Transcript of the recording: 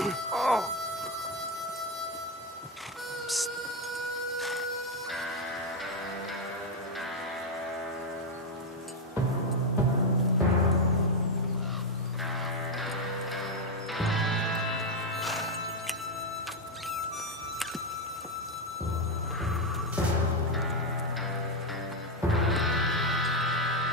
Oh. Psst.